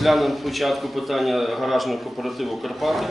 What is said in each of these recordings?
Розглянемо спочатку питання гаражного кооперативу Карпати.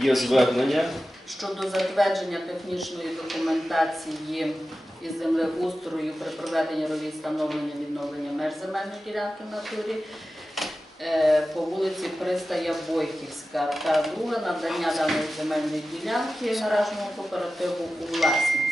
Є звернення. щодо затвердження технічної документації із землеустрою при проведенні робіт встановлення відновлення меж земельної ділянки в натурі е, по вулиці Пристая Бойківська та друге надання даної земельної ділянки гаражному кооперативу у власність.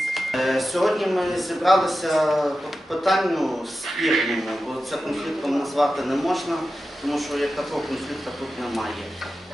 Сьогодні ми зібралися по питанню спірному, бо це конфліктом назвати не можна, тому що як такого конфлікту тут немає.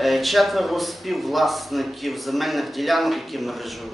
Е, Четверо співвласників земельних ділянок, які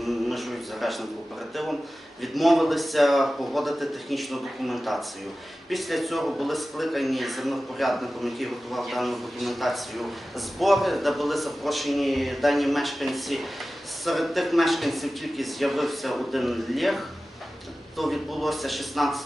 межують з гаражним кооперативом, відмовилися погодити технічну документацію. Після цього були скликані землепорядником, який готував дану документацію, збори, де були запрошені дані мешканці. Серед тих мешканців тільки з'явився один Лєг, то відбулося 16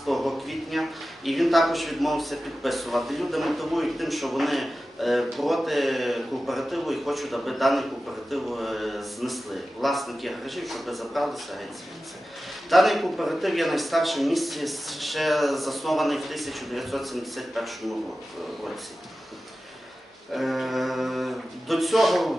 квітня, і він також відмовився підписувати. Люди мотивують тим, що вони е, проти кооперативу і хочуть, аби даний кооператив е, знесли. Власники гаражів, щоб забралися геть звідси. Даний кооператив є найстаршим в ще заснований в 1971 році. Е, До цього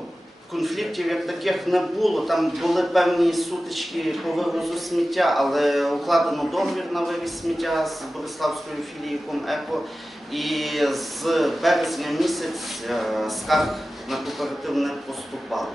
конфліктів як таких не було. Там були певні сутички по вивозу сміття, але укладено договір на вивіз сміття з Бориславською філією Комеко. І з березня місяць е, скарг на кооператив не поступало.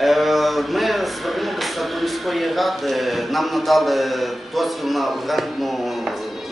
Е, Ми звернулися до міської ради, нам надали дозвіл на оренду,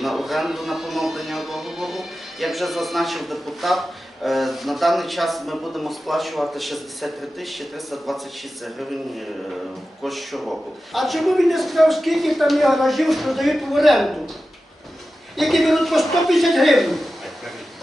на оренду на поновлення договору. Як вже зазначив депутат, е, на даний час ми будемо сплачувати 63 тисячі 326 гривень е, в кошт щороку. А чому він не сказав, скільки там є гаражів, що дають в оренду? Які беруть по 150 гривень?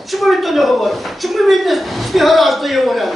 Чому він то не говорить? Чому він не свій гараж дає в оренду?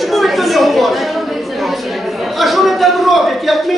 Чому він то не говорить? А що вони там роблять? Як ми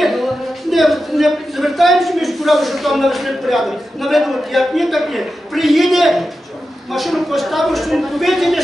не, не звертаємося між курами, що там навести порядок, наведуть, як ні, так ні. Приїде, машину поставиш, що він викине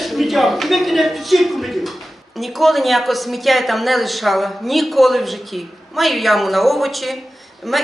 сміття, викине сітку мені. Ніколи ніякого сміття я там не лишала, ніколи в житті. Маю яму на овочі,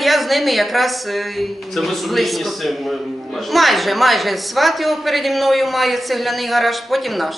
я з ними якраз е, Це ви сумісні близько. з цим е. Майже, майже сват його переді мною має цегляний гараж, потім наш.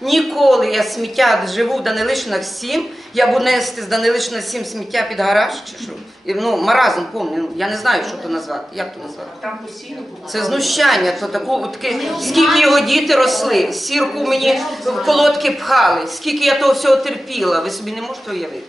Ніколи я сміття живу в Данилишинах 7, я буду нести з Данилишина 7 сміття під гараж чи що. І, ну, маразм повний, ну, я не знаю, що то назвати. Як то назвати? Там постійно було. Це знущання, то таку, таке, скільки його діти росли, сірку мені в колодки пхали, скільки я того всього терпіла, ви собі не можете уявити.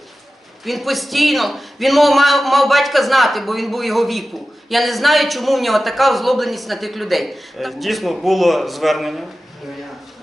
Він постійно, він мав, мав, мав батька знати, бо він був його віку. Я не знаю, чому в нього така озлобленість на тих людей. Е, Дійсно було звернення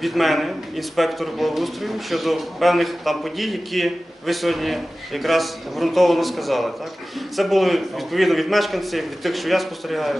від мене, інспектору благоустрою, щодо певних там подій, які ви сьогодні якраз ґрунтовно сказали. Так? Це було відповідно від мешканців, від тих, що я спостерігаю.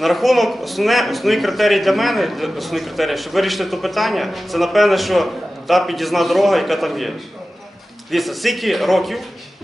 На рахунок основне, основний критерій для мене, основний критерій, щоб вирішити це питання, це напевне, що та під'їзна дорога, яка там є. Дивіться, скільки років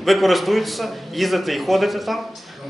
ви користуєтеся, їздите і ходите там.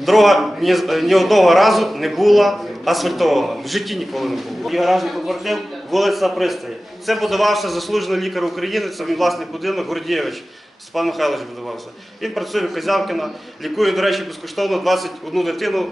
Дорога ні, ні одного разу не була асфальтована. В житті ніколи не було. І гаражний кооператив вулиця Пристає. Це будувався заслужений лікар України, це мій власний будинок Гордієвич. Степан Михайлович будувався. Він працює в Козявкіна, лікує, до речі, безкоштовно 21 дитину,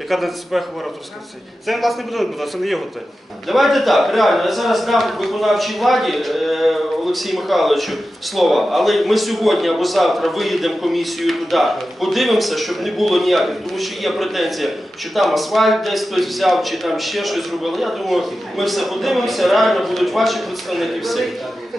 яка на ДЦП хвора в Трускавці. Це він власний будинок будував, це не є готель. Давайте так, реально, я зараз дам виконавчій владі е, Олексію Михайловичу слово, але ми сьогодні або завтра виїдемо комісію туди, подивимося, щоб не було ніяких, тому що є претензія, що там асфальт десь хтось взяв, чи там ще щось зробили. Я думаю, ми все подивимося, реально будуть ваші представники, все.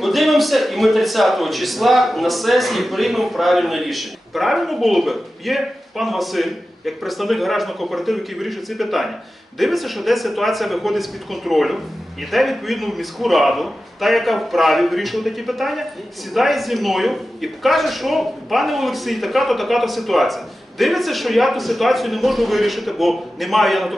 Подивимося, і ми 30 числа на сесії приймемо правильне рішення. Правильно було би, є пан Василь, як представник гаражного кооперативу, який вирішує ці питання. Дивиться, що десь ситуація виходить з-під контролю, іде відповідно в міську раду, та, яка вправі вирішувати ті питання, сідає зі мною і каже, що пане Олексій, така-то, така-то ситуація. Дивиться, що я ту ситуацію не можу вирішити, бо не маю я на то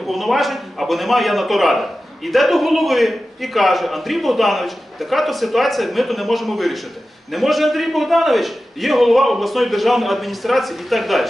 повноважень або не маю я на то ради. Іде до голови і каже, Андрій Богданович, така то ситуація, ми то не можемо вирішити. Не може Андрій Богданович, є голова обласної державної адміністрації і так далі.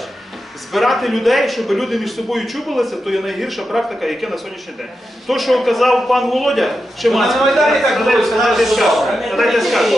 Збирати людей, щоб люди між собою чубилися, то є найгірша практика, яка на сьогоднішній день. То, що казав пан Володя Шиманський, надайте скажу, надайте скажу.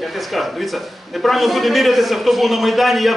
Я скажу, дивіться, неправильно буде мірятися, хто був на Майдані. Я,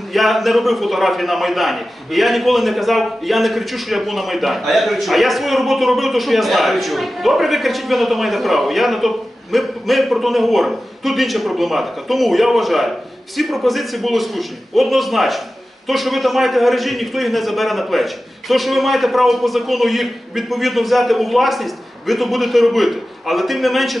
я не робив фотографії на Майдані. І я ніколи не казав, я не кричу, що я був на Майдані. А я кричу. А я свою роботу робив, то що я знаю. кричу. Добре, ви кричіть, ви на то маєте право. Я на то, ми, ми про то не говоримо. Тут інша проблематика. Тому я вважаю, всі пропозиції були слушні. Однозначно. То, що ви там маєте гаражі, ніхто їх не забере на плечі. То, що ви маєте право по закону їх відповідно взяти у власність, ви то будете робити. Але тим не менше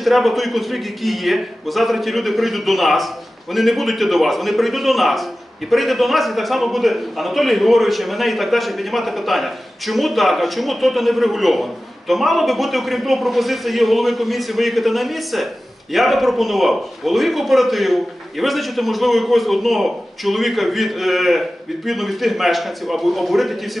треба той конфлікт, який є, бо завтра ті люди прийдуть до нас. Вони не будуть до вас, вони прийдуть до нас. І прийде до нас, і так само буде Анатолій Григорович, мене і так далі піднімати питання, чому так, а чому то не врегульовано. То мало би бути, окрім того, пропозиція є голови комісії виїхати на місце. Я би пропонував голові кооперативу і визначити, можливо, якогось одного чоловіка від, е, відповідно від тих мешканців, аби обговорити ті всі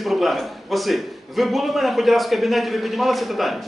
проблеми. Василь, ви були в мене хоч раз в кабінеті, ви піднімали це питання?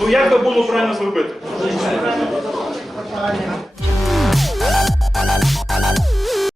Ну як би було правильно зробити?